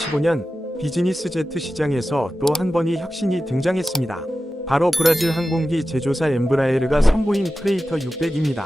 2015년 비즈니스 제트 시장에서 또 한 번의 혁신이 등장했습니다. 바로 브라질 항공기 제조사 엠브라에르가 선보인 프레이터 600입니다.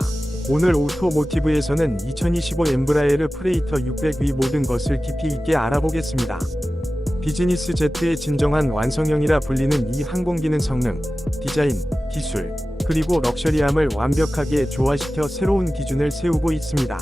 오늘 오토모티브에서는 2025 엠브라에르 프레이터 600의 모든 것을 깊이 있게 알아보겠습니다. 비즈니스 제트의 진정한 완성형이라 불리는 이 항공기는 성능, 디자인, 기술, 그리고 럭셔리함을 완벽하게 조화시켜 새로운 기준을 세우고 있습니다.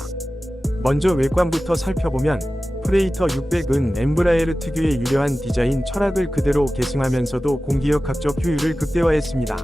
먼저 외관부터 살펴보면 프레이터 600은 엠브라에르 특유의 유려한 디자인 철학을 그대로 계승하면서도 공기역학적 효율을 극대화했습니다.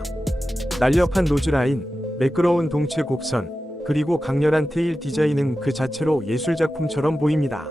날렵한 노즈라인, 매끄러운 동체 곡선, 그리고 강렬한 테일 디자인은 그 자체로 예술작품처럼 보입니다.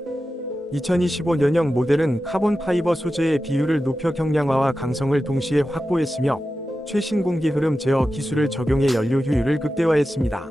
2025년형 모델은 카본 파이버 소재의 비율을 높여 경량화와 강성을 동시에 확보했으며 최신 공기 흐름 제어 기술을 적용해 연료 효율을 극대화했습니다.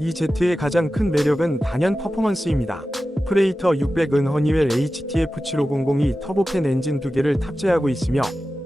이 제트의 가장 큰 매력은 단연 퍼포먼스입니다. 프레이터 600은 허니웰 HTF7500이 터보팬 엔진 두 개를 탑재하고 있으며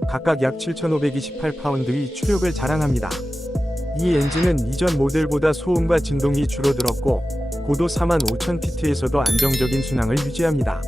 각각 약 7,528파운드의 추력을 자랑합니다. 이 엔진은 이전 모델보다 소음과 진동이 줄어들었고 고도 45,000피트에서도 안정적인 순항을 유지합니다.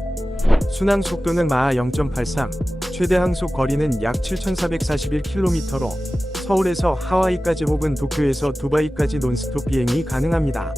순항 속도는 마하 0.83, 최대 항속 거리는 약 7,441km로 서울에서 하와이까지 혹은 도쿄에서 두바이까지 논스톱 비행이 가능합니다.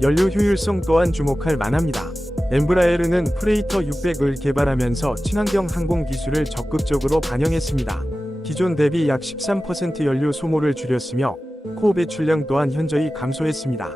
연료 효율성 또한 주목할 만합니다. 엠브라에르는 프레이터 600을 개발하면서 친환경 항공 기술을 적극적으로 반영했습니다. 기존 대비 약 13% 연료 소모를 줄였으며 코어 배출량 또한 현저히 감소했습니다.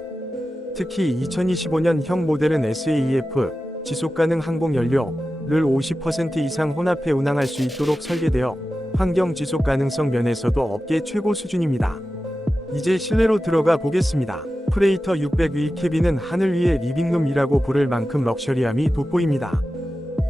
특히 2025년형 모델은 SAF 지속 가능 항공 연료를 50% 이상 혼합해 운항할 수 있도록 설계되어 환경 지속 가능성 면에서도 업계 최고 수준입니다. 이제 실내로 들어가 보겠습니다. 프레이터 600위 캐빈은 하늘 위의 리빙룸이라고 부를 만큼 럭셔리함이 돋보입니다.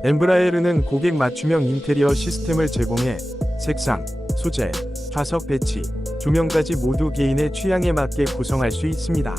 엠브라에르는 고객 맞춤형 인테리어 시스템을 제공해 색상, 소재, 좌석 배치, 조명까지 모두 개인의 취향에 맞게 구성할 수 있습니다.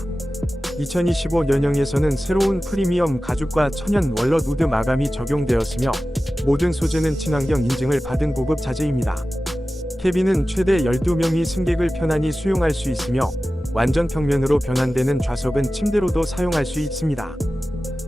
2025 년형에서는 새로운 프리미엄 가죽과 천연 월넛 우드 마감이 적용되었으며 모든 소재는 친환경 인증을 받은 고급 자재입니다. 캐빈은 최대 12명이 승객을 편안히 수용할 수 있으며 완전 평면으로 변환되는 좌석은 침대로도 사용할 수 있습니다.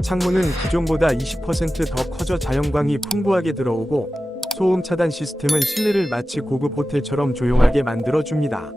창문은 기존보다 20%더 커져 자연광이 풍부하게 들어오고 소음 차단 시스템은 실내를 마치 고급 호텔처럼 조용하게 만들어 줍니다.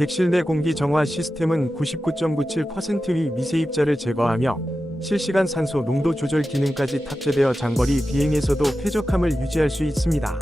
객실 내 공기 정화 시스템은 99.97%의 미세입자를 제거하며 실시간 산소 농도 조절 기능까지 탑재되어 장거리 비행에서도 쾌적함을 유지할 수 있습니다.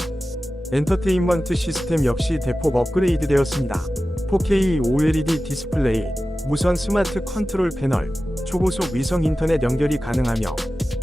엔터테인먼트 시스템 역시 대폭 업그레이드 되었습니다. 4K OLED 디스플레이, 무선 스마트 컨트롤 패널, 초고속 위성 인터넷 연결이 가능하며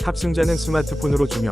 탑승자는 스마트폰으로 조명,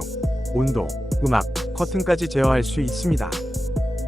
온도, 음악, 커튼까지 제어할 수 있습니다.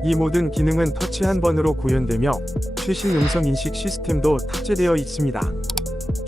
이 모든 기능은 터치 한 번으로 구현되며 최신 음성 인식 시스템도 탑재되어 있습니다.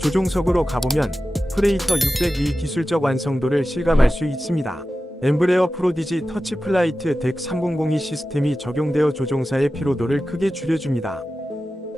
조종석으로 가보면 프레이터 600의 기술적 완성도를 실감할 수 있습니다. 엠브레어 프로디지 터치 플라이트 덱 3002 시스템이 적용되어 조종사의 피로도를 크게 줄여줍니다.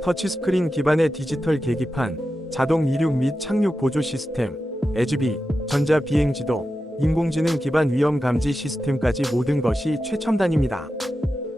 터치스크린 기반의 디지털 계기판, 자동 이륙 및 착륙 보조 시스템, 에즈비, 전자 비행 지도, 인공지능 기반 위험 감지 시스템까지 모든 것이 최첨단입니다.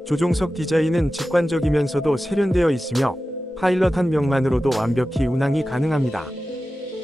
조종석 디자인은 직관적이면서도 세련되어 있으며 파일럿 한 명만으로도 완벽히 운항이 가능합니다.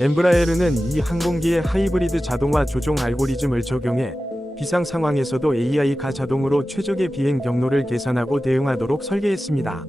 엠브라에르는 이 항공기의 하이브리드 자동화 조종 알고리즘을 적용해 비상 상황에서도 AI 가 자동으로 최적의 비행 경로를 계산하고 대응하도록 설계했습니다.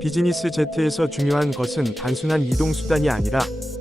비즈니스 제트에서 중요한 것은 단순한 이동 수단이 아니라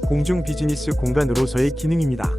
공중 비즈니스 공간으로서의 기능입니다.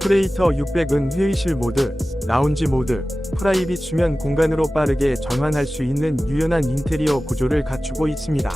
프레이터 600은 회의실 모드, 라운지 모드, 프라이빗 수면 공간으로 빠르게 전환할 수 있는 유연한 인테리어 구조를 갖추고 있습니다.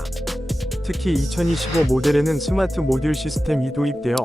특히 2025 모델에는 스마트 모듈 시스템이 도입되어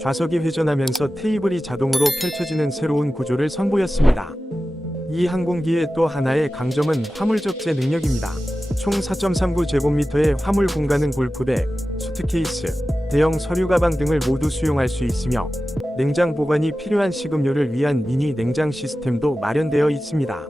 좌석이 회전하면서 테이블이 자동으로 펼쳐지는 새로운 구조를 선보였습니다. 이 항공기의 또 하나의 강점은 화물 적재 능력입니다. 총 4.39 제곱미터의 화물 공간은 골프백, 수트케이스, 대형 서류 가방 등을 모두 수용할 수 있으며 냉장 보관이 필요한 식음료를 위한 미니 냉장 시스템도 마련되어 있습니다.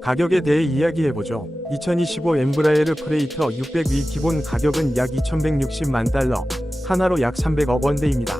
가격에 대해 이야기해보죠. 2025 엠브라에르 프레이터 600위 기본 가격은 약 2160만 달러, 하나로 약 300억 원대입니다.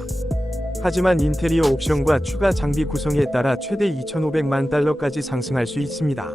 하지만 인테리어 옵션과 추가 장비 구성에 따라 최대 2,500만 달러까지 상승할 수 있습니다.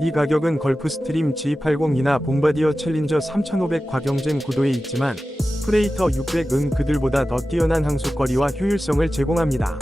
이 가격은 걸프 스트림 G80이나 bombardier 챌린저 3500 과 경쟁 구도에 있지만 프레이터 600은 그들보다 더 뛰어난 항속거리와 효율성을 제공합니다.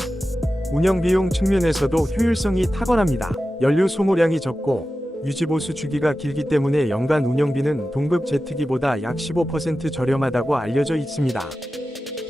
운영 비용 측면에서도 효율성이 탁월합니다. 연료 소모량이 적고 유지보수 주기가 길기 때문에 연간 운영비는 동급 제트기보다 약 15% 저렴하다고 알려져 있습니다.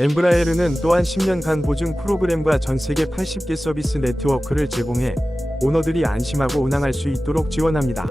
엠브라에르는 또한 10년간 보증 프로그램과 전 세계 80개 서비스 네트워크를 제공해 오너들이 안심하고 운항할 수 있도록 지원합니다.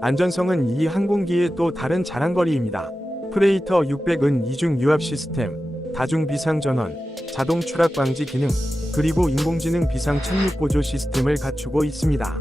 안전성은 이 항공기의 또 다른 자랑거리입니다. 프레이터 600은 이중 유압 시스템, 다중 비상 전원, 자동 추락 방지 기능, 그리고 인공지능 비상 착륙 보조 시스템을 갖추고 있습니다.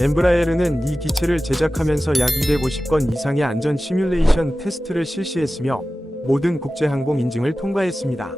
엠브라에르는 이 기체를 제작하면서 약 250건 이상의 안전 시뮬레이션 테스트를 실시했으며 모든 국제항공 인증을 통과했습니다.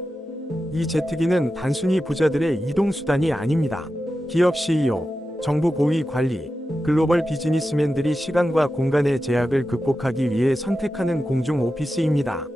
이 제트기는 단순히 부자들의 이동 수단이 아닙니다. 기업 CEO, 정부 고위 관리, 글로벌 비즈니스맨들이 시간과 공간의 제약을 극복하기 위해 선택하는 공중 오피스입니다.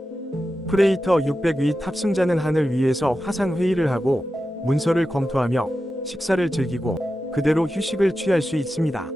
프레이터 600위 탑승자는 하늘 위에서 화상 회의를 하고 문서를 검토하며 식사를 즐기고 그대로 휴식을 취할 수 있습니다.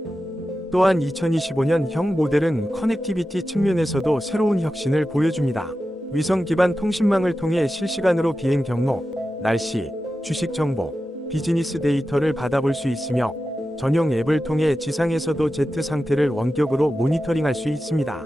또한 2025년형 모델은 커넥티비티 측면에서도 새로운 혁신을 보여줍니다. 위성 기반 통신망을 통해 실시간으로 비행 경로, 날씨, 주식 정보, 비즈니스 데이터를 받아볼 수 있으며 전용 앱을 통해 지상에서도 제트 상태를 원격으로 모니터링할 수 있습니다.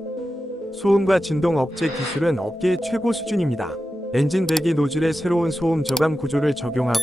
소음과 진동 억제 기술은 업계 최고 수준입니다. 엔진 배기 노즐에 새로운 소음 저감 구조를 적용하고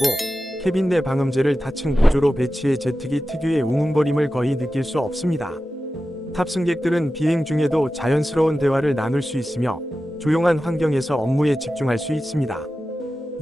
캐빈 내 방음제를 다층 구조로 배치해 제트기 특유의 웅웅거림을 거의 느낄 수 없습니다. 탑승객들은 비행 중에도 자연스러운 대화를 나눌 수 있으며 조용한 환경에서 업무에 집중할 수 있습니다.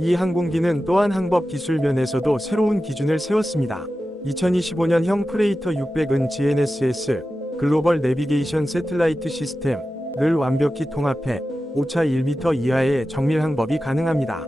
이 항공기는 또한 항법 기술 면에서도 새로운 기준을 세웠습니다. 2025년형 프레이터 600은 GNSS 글로벌 내비게이션 세틀라이트 시스템을 완벽히 통합해 오차 1m 이하의 정밀 항법이 가능합니다.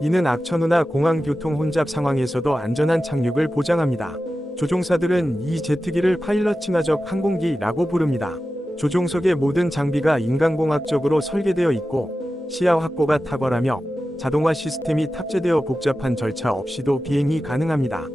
이는 악천후나 공항 교통 혼잡 상황에서도 안전한 착륙을 보장합니다. 조종사들은 이 제트기를 파일럿 친화적 항공기라고 부릅니다. 조종석의 모든 장비가 인간공학적으로 설계되어 있고 시야 확보가 탁월하며 자동화 시스템이 탑재되어 복잡한 절차 없이도 비행이 가능합니다.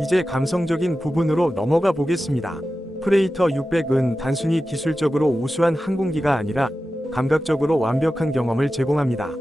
이제 감성적인 부분으로 넘어가 보겠습니다. 프레이터 600은 단순히 기술적으로 우수한 항공기가 아니라 감각적으로 완벽한 경험을 제공합니다.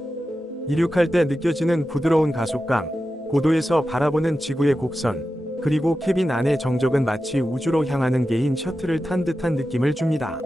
이륙할 때 느껴지는 부드러운 가속감, 고도에서 바라보는 지구의 곡선, 그리고 캐빈 안의 정적은 마치 우주로 향하는 개인 셔틀을 탄 듯한 느낌을 줍니다.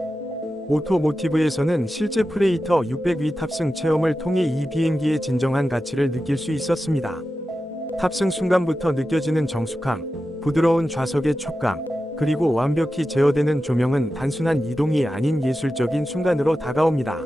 오토모티브에서는 실제 프레이터 600위 탑승 체험을 통해 이 비행기의 진정한 가치를 느낄 수 있었습니다. 탑승 순간부터 느껴지는 정숙함, 부드러운 좌석의 촉감, 그리고 완벽히 제어되는 조명은 단순한 이동이 아닌 예술적인 순간으로 다가옵니다.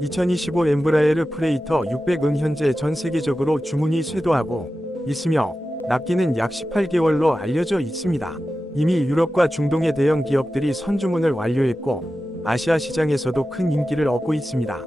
2025 엠브라에르 프레이터 600은 현재 전 세계적으로 주문이 쇄도하고 있으며 납기는 약 18개월로 알려져 있습니다. 이미 유럽과 중동의 대형 기업들이 선주문을 완료했고 아시아 시장에서도 큰 인기를 얻고 있습니다.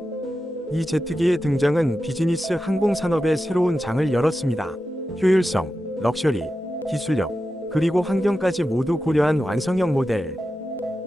이 제트기의 등장은 비즈니스 항공 산업의 새로운 장을 열었습니다. 효율성, 럭셔리, 기술력, 그리고 환경까지 모두 고려한 완성형 모델.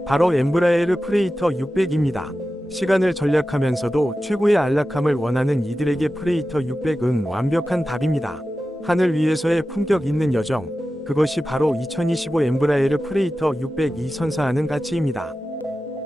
바로 엠브라에르 프레이터 600입니다. 시간을 전략하면서도 최고의 안락함을 원하는 이들에게 프레이터 600은 완벽한 답입니다. 하늘 위에서의 품격 있는 여정, 그것이 바로 2025 엠브라에르 프레이터 600이 선사하는 가치입니다.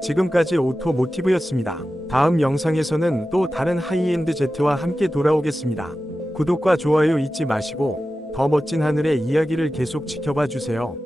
지금까지 오토모티브였습니다. 다음 영상에서는 또 다른 하이엔드 제트와 함께 돌아오겠습니다. 구독과 좋아요 잊지 마시고 더 멋진 하늘의 이야기를 계속 지켜봐 주세요.